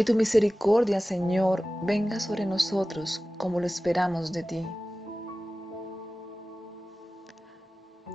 Que tu misericordia, Señor, venga sobre nosotros como lo esperamos de ti.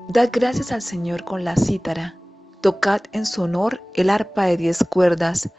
Dad gracias al Señor con la cítara, tocad en su honor el arpa de diez cuerdas,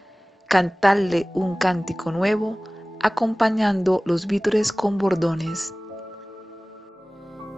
cantadle un cántico nuevo, acompañando los vítores con bordones.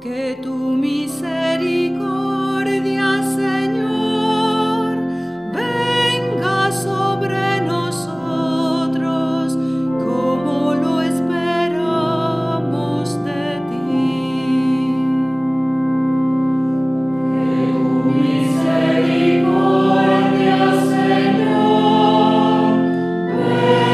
Que tu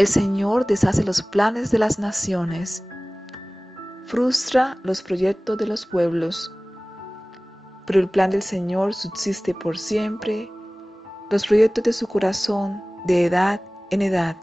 El Señor deshace los planes de las naciones, frustra los proyectos de los pueblos, pero el plan del Señor subsiste por siempre, los proyectos de su corazón de edad en edad.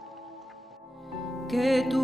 Que tu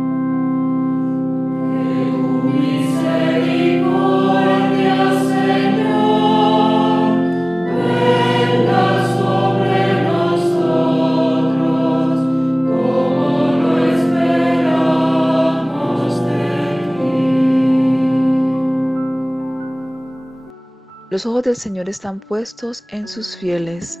Los ojos del Señor están puestos en sus fieles,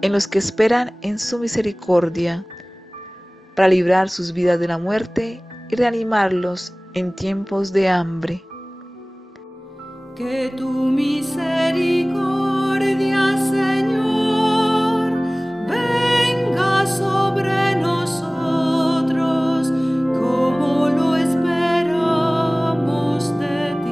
en los que esperan en su misericordia, para librar sus vidas de la muerte y reanimarlos en tiempos de hambre. Que tu misericordia